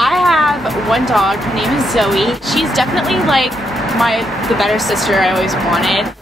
I have one dog. Her name is Zoe. She's definitely like my the better sister I always wanted.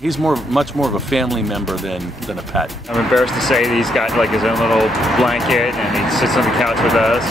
He's more, much more of a family member than, than a pet. I'm embarrassed to say that he's got like his own little blanket and he sits on the couch with us.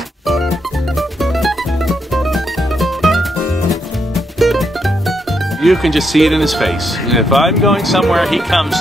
You can just see it in his face. If I'm going somewhere, he comes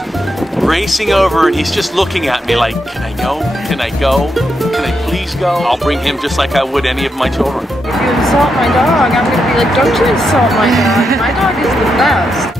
racing over and he's just looking at me like, can I go? Can I go? Can I please go? I'll bring him just like I would any of my children. If you insult my dog, I'm gonna be like, don't you insult my dog. My dog is the best.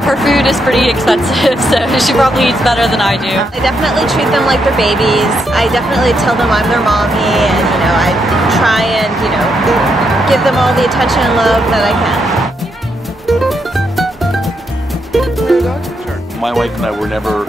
Her food is pretty expensive, so she probably eats better than I do. I definitely treat them like they're babies. I definitely tell them I'm their mommy and, you know, I try and, you know, give them all the attention and love that I can. My wife and I were never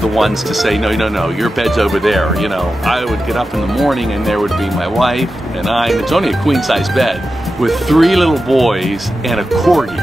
the ones to say, no, no, no, your bed's over there. You know, I would get up in the morning and there would be my wife and I, and it's only a queen size bed, with three little boys and a corgi.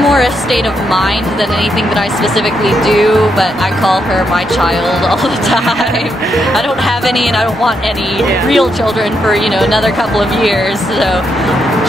more a state of mind than anything that I specifically do, but I call her my child all the time. I don't have any and I don't want any yeah. real children for, you know, another couple of years, so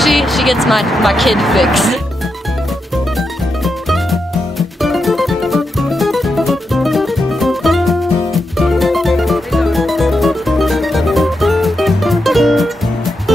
she, she gets my, my kid fix.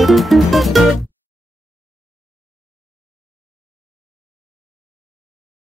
Thank